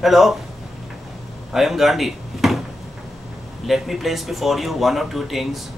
Hello, I am Gandhi. Let me place before you one or two things.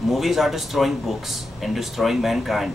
Movies are destroying books and destroying mankind.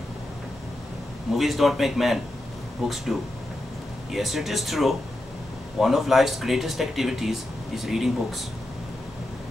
Movies don't make men, books do. Yes, it is true. One of life's greatest activities is reading books.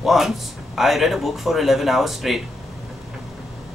Once, I read a book for 11 hours straight.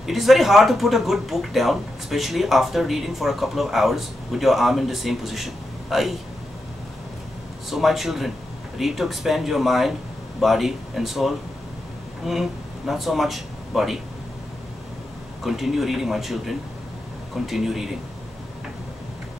It is very hard to put a good book down, especially after reading for a couple of hours with your arm in the same position. Aye. So, my children, read to expand your mind, body, and soul. Hmm, not so much body. Continue reading, my children. Continue reading.